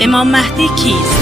امام مهدی کیست؟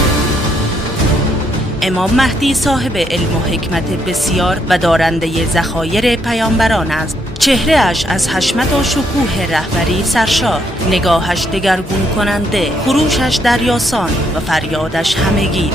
امام مهدی صاحب علم و حکمت بسیار و دارنده زخایر پیامبران است. چهره اش از حشمت و شکوه رهبری سرشار. نگاهش دگرگون کننده خروشش دریاسان و فریادش همگیر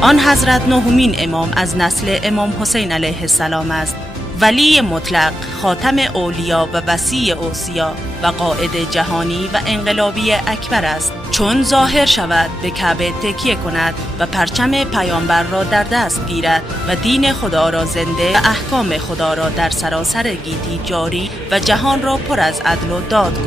آن حضرت نهمین امام از نسل امام حسین علیه السلام است. ولی مطلق خاتم اولیا و وسیع اوسیا و قائد جهانی و انقلابی اکبر است. چون ظاهر شود به کعبه تکیه کند و پرچم پیامبر را در دست گیرد و دین خدا را زنده و احکام خدا را در سراسر گیتی جاری و جهان را پر از عدل و داد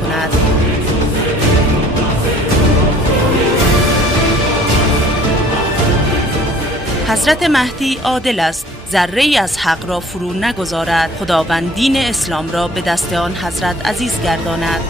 کند. حضرت مهدی عادل است. ذره ای از حق را فرو نگذارد. خداوند دین اسلام را به دست آن حضرت عزیز گرداند.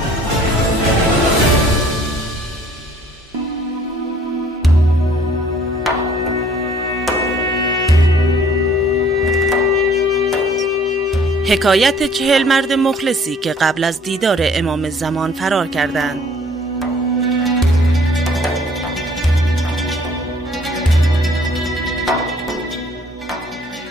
حکایت چهل مرد مخلصی که قبل از دیدار امام زمان فرار کردند.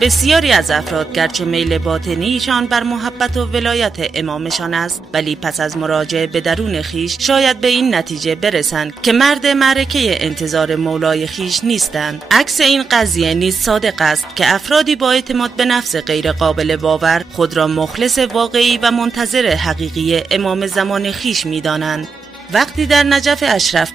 بسیاری از افراد گرچه میل باطنیشان بر محبت و ولایت امامشان است ولی پس از مراجعه به درون خیش شاید به این نتیجه برسند که مرد معرکه انتظار مولای خیش نیستند. عکس این قضیه نیز صادق است که افرادی با اعتماد به نفس غیر قابل باور خود را مخلص واقعی و منتظر حقیقی امام زمان خیش می‌دانند. وقتی در نجف اشرف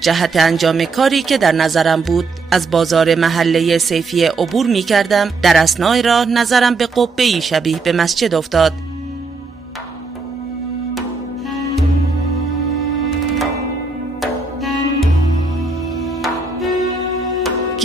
جهت انجام کاری که در نظرم بود از بازار محله سیفی عبور می کردم در اسنای راه نظرم به قبه شبیه به مسجد افتاد.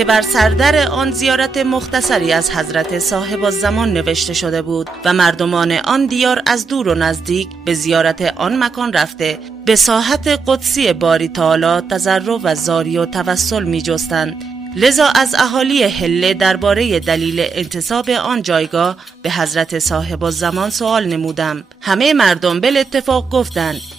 که بر سردر آن زیارت مختصری از حضرت صاحب زمان نوشته شده بود و مردمان آن دیار از دور و نزدیک به زیارت آن مکان رفته به ساحت قدسی باری تعالی تذرع و زاری و توسل می جستند لذا از اهالی هله درباره دلیل انتصاب آن جایگاه به حضرت صاحب زمان سوال نمودم. همه مردم بل اتفاق گفتند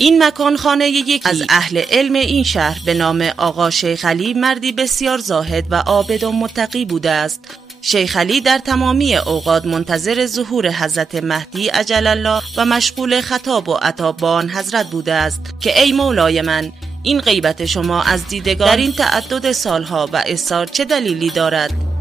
این مکان خانه یکی از اهل علم این شهر به نام آقا شیخ علی مردی بسیار زاهد و عابد و متقی بوده است شیخ علی در تمامی اوقات منتظر ظهور حضرت مهدی عجل الله و مشغول خطاب و عطاب با آن حضرت بوده است که ای مولای من این غیبت شما از دیدگان در این تعدد سالها و اصار چه دلیلی دارد؟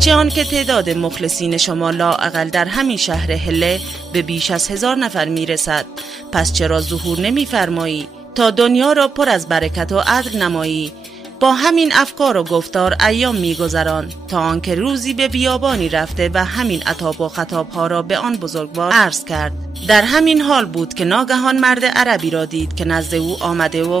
چه که تعداد مخلصین شما لااقل در همین شهر هله به بیش از هزار نفر می‌رسد. پس چرا ظهور نمیفرمایی؟ تا دنیا را پر از برکت و عدل نمایی. با همین افکار و گفتار ایام میگذران. تا آنکه روزی به بیابانی رفته و همین عطاب و خطاب ها را به آن بزرگوار عرض کرد. در همین حال بود که ناگهان مرد عربی را دید که نزد او آمده و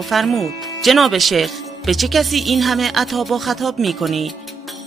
فرمود جناب شیخ به چه کسی این همه عطاب و خطاب می کنی؟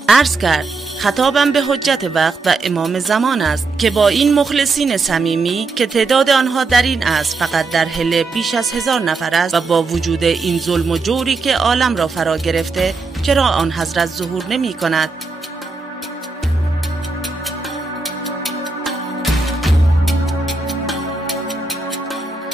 عرض کرد خطابم به حجت وقت و امام زمان است که با این مخلصین صمیمی که تعداد آنها در این است فقط در هله بیش از هزار نفر است و با وجود این ظلم و جوری که عالم را فرا گرفته چرا آن حضرت ظهور نمی کند؟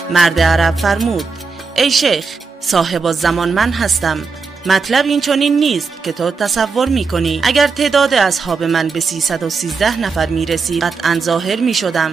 مرد عرب فرمود ای شیخ صاحب زمان من هستم. مطلب این چنین نیست که تو تصور می کنی اگر تعداد اصحاب من به 313 نفر می رسید قطعا ظاهر می شدم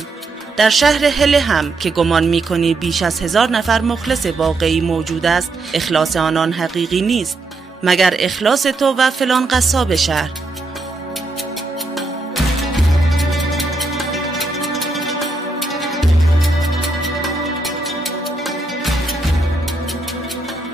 در شهر هله هم که گمان می کنی بیش از هزار نفر مخلص واقعی موجود است اخلاص آنان حقیقی نیست. مگر اخلاص تو و فلان قصاب شهر؟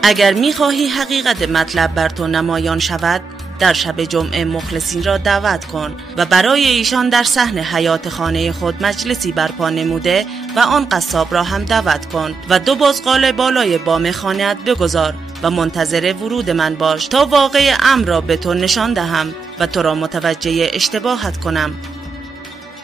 اگر می‌خواهی حقیقت مطلب بر تو نمایان شود در شب جمعه مخلصین را دعوت کن و برای ایشان در صحن حیات خانه خود مجلسی برپا نموده و آن قصاب را هم دعوت کن و دو بزغال بالای بام خانهت بگذار و منتظر ورود من باش تا واقع امر را به تو نشان دهم و تو را متوجه اشتباهت کنم.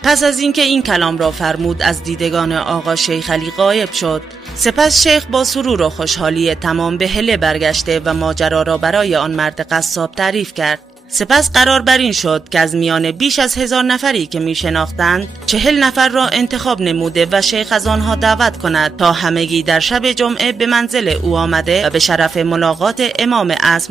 پس از اینکه این کلام را فرمود از دیدگان آقا شیخ علی غایب شد. سپس شیخ با سرور و خوشحالی تمام به هله برگشته و ماجرا را برای آن مرد قصاب تعریف کرد. سپس قرار بر این شد که از میان بیش از هزار نفری که می شناختند چهل نفر را انتخاب نموده و شیخ از آنها دعوت کند تا همگی در شب جمعه به منزل او آمده و به شرف ملاقات امام از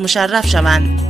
مشرف شوند.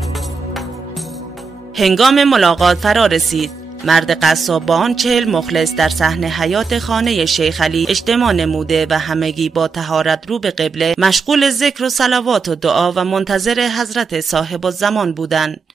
هنگام ملاقات فرا رسید. مرد قصاب با آن چهل مخلص در صحنه حیات خانه شیخ علی اجتماع نموده و همگی با تهارت رو به قبله مشغول ذکر و صلوات و دعا و منتظر حضرت صاحب زمان بودند.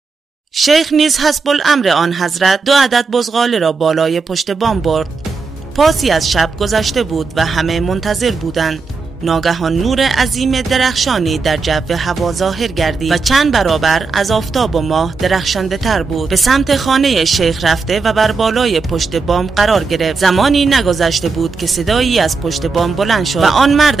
شیخ نیز حسب الامر آن حضرت دو عدد بزغاله را بالای پشت بام برد. پاسی از شب گذشته بود و همه منتظر بودند. ناگهان نور عظیم درخشانی در جو هوا ظاهر گردید و چند برابر از آفتاب و ماه درخشنده تر بود. به سمت خانه شیخ رفته و بر بالای پشت بام قرار گرفت. زمانی نگذشته بود که صدایی از پشت بام بلند شد و آن مرد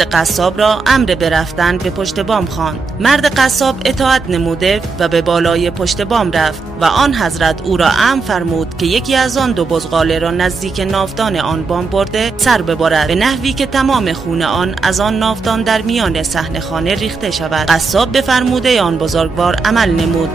قصاب را امر برفتن به پشت بام خواند. مرد قصاب اطاعت نموده و به بالای پشت بام رفت و آن حضرت او را امر فرمود که یکی از آن دو بزغاله را نزدیک ناودان آن بام برده سر ببرد به نحوی که تمام خون آن از آن ناودان در میان صحنه خانه ریخته شود. قصاب به فرموده آن بزرگوار عمل نمود.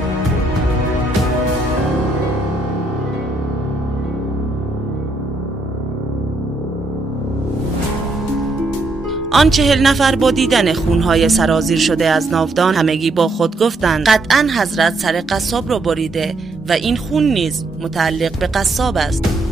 آن چهل نفر با دیدن خونهای سرازیر شده از ناودان همگی با خود گفتند قطعا حضرت سر قصاب را بریده و این خون نیز متعلق به قصاب است.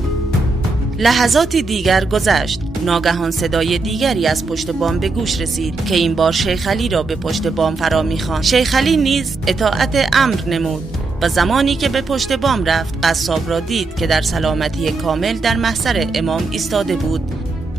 لحظاتی دیگر گذشت. ناگهان صدای دیگری از پشت بام به گوش رسید که این بار شیخ علی را به پشت بام فرا می‌خواند. شیخ علی نیز اطاعت امر نمود و زمانی که به پشت بام رفت قصاب را دید که در سلامتی کامل در محضر امام ایستاده بود.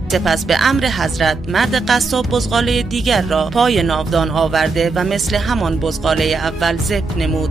سپس به امر حضرت مرد قصاب بزغاله دیگر را پای ناودان آورده و مثل همان بزغاله اول زب نمود.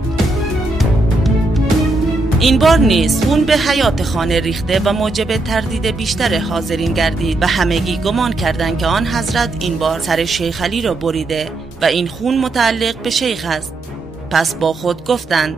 این بار نیز خون به حیات خانه ریخته و موجب تردید بیشتر حاضرین گردید و همگی گمان کردند که آن حضرت این بار سر شیخ علی را بریده و این خون متعلق به شیخ است. پس با خود گفتند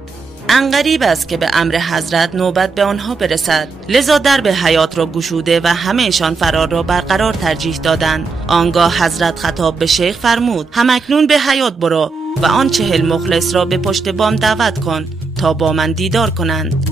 انقریب است که به امر حضرت نوبت به آنها برسد. لذا در به حیات را گشوده و همهشان فرار را برقرار ترجیح دادند. آنگاه حضرت خطاب به شیخ فرمود همکنون به حیات برو و آن چهل مخلص را به پشت بام دعوت کن با من دیدار کنند.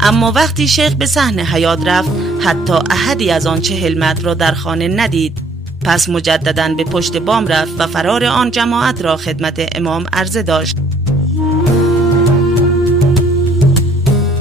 اما وقتی شیخ به صحنه حیات رفت حتی احدی از آن چهل متر را در خانه ندید. پس مجددا به پشت بام رفت و فرار آن جماعت را خدمت امام عرضه داشت.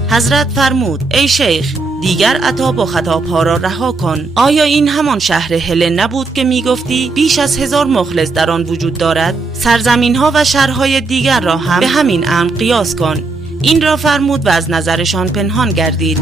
حضرت فرمود ای شیخ دیگر عطاب و خطاب ها را رها کن. آیا این همان شهر هله نبود که می گفتی بیش از هزار مخلص در آن وجود دارد؟ سرزمین ها و شهرهای دیگر را هم به همین امر قیاس کن. این را فرمود و از نظرشان پنهان گردید.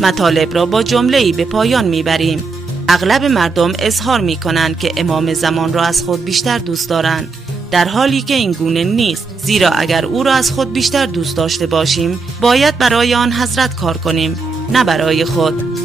مطالب را با جمله ای به پایان می‌بریم. اغلب مردم اظهار می کنند که امام زمان را از خود بیشتر دوست دارند. در حالی که این گونه نیست زیرا اگر او را از خود بیشتر دوست داشته باشیم باید برای آن حضرت کار کنیم نه برای خود.